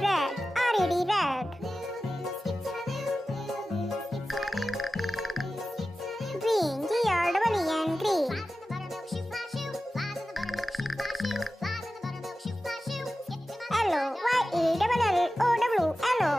red, already red. Green, G-R-E-E-N, green. Yellow, Y-E-L-L-O-W, yellow.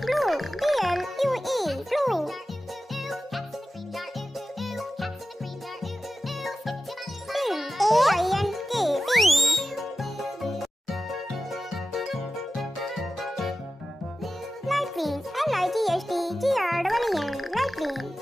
blue, B L U E, blue. Pink, green, L-I-G-H-T-G-R-E-E-N, light green.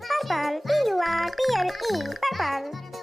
Purple, P-U-R-P-L-E, purple.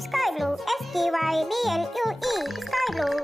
Sky blue, S-K-Y-B-L-U-E, sky blue.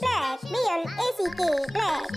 Black, B-L-A-C-K, black.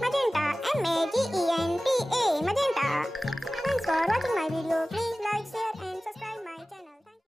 Magenta, M-A-G-E-N-T-A, magenta. Thanks for watching my video.